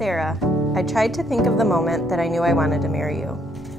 Sarah, I tried to think of the moment that I knew I wanted to marry you,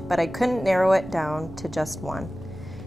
but I couldn't narrow it down to just one.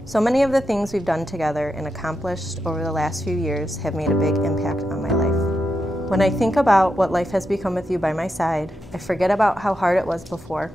So many of the things we've done together and accomplished over the last few years have made a big impact on my life. When I think about what life has become with you by my side, I forget about how hard it was before.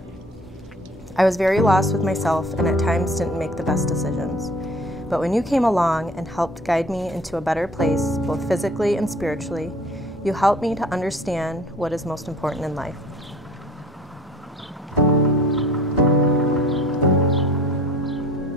I was very lost with myself and at times didn't make the best decisions. But when you came along and helped guide me into a better place, both physically and spiritually, you help me to understand what is most important in life.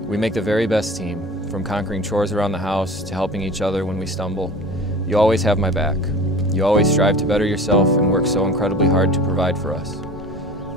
We make the very best team, from conquering chores around the house to helping each other when we stumble. You always have my back. You always strive to better yourself and work so incredibly hard to provide for us.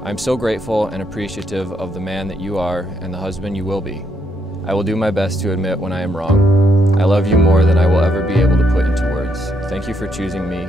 I'm so grateful and appreciative of the man that you are and the husband you will be. I will do my best to admit when I am wrong. I love you more than I will ever be able to put into words. Thank you for choosing me.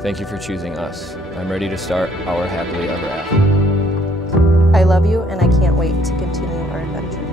Thank you for choosing us. I'm ready to start our happily ever after. I love you and I can't wait to continue our adventure.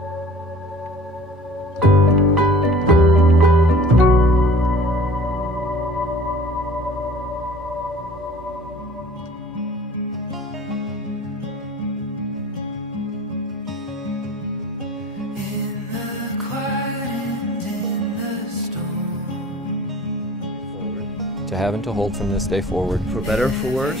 To have and to hold from this day forward. For better or for worse.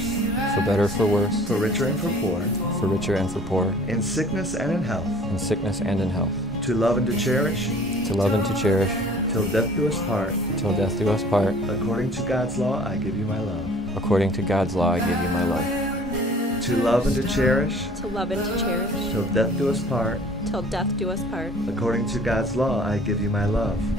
For better or for worse. For richer and for poor. For richer and for poor. In sickness and in health. In sickness and in health. To love and to cherish. To love and to cherish. Till death do us part. Till death do us part. According to God's law, I give you my love. According to God's law, I give you my love. To love and to cherish. To love and to cherish. Till death do us part. Till death do us part. According to God's law, I give you my love.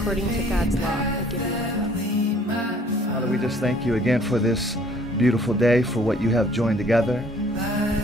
According to God's law, I give you my love. Father, we just thank you again for this beautiful day, for what you have joined together.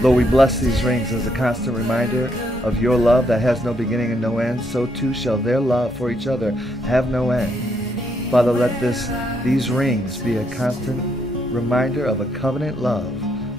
Lord, we bless these rings as a constant reminder of your love that has no beginning and no end. So too shall their love for each other have no end. Father, let this these rings be a constant reminder of a covenant love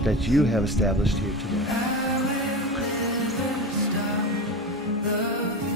that you have established here today.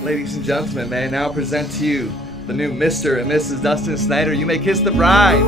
Ladies and gentlemen, may I now present to you the new Mr. and Mrs. Dustin Snyder. You may kiss the bride.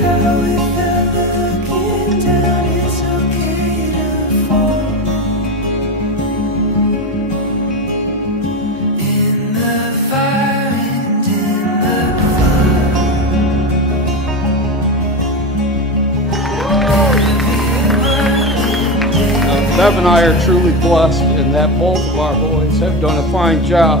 And I are truly blessed in that both of our boys have done a fine job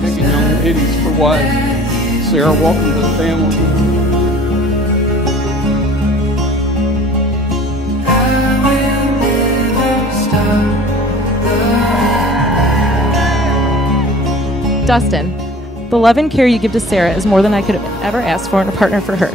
picking young ladies for wives. Sarah, welcome to the family. Dustin, the love and care you give to Sarah is more than I could have ever asked for in a partner for her.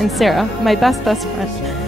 And Sarah, my best, best friend,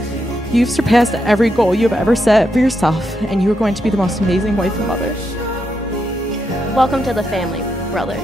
You've surpassed every goal you've ever set for yourself, and you are going to be the most amazing wife and mother. Welcome to the family, brother.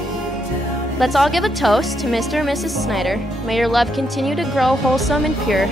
Let's all give a toast to Mr. and Mrs. Snyder. May your love continue to grow wholesome and pure.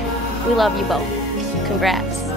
We love you both. Congrats.